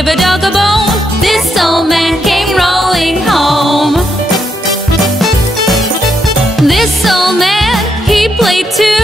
a dog a bone. This old man came rolling home. This old man, he played two.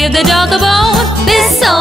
give the dog a bone. This old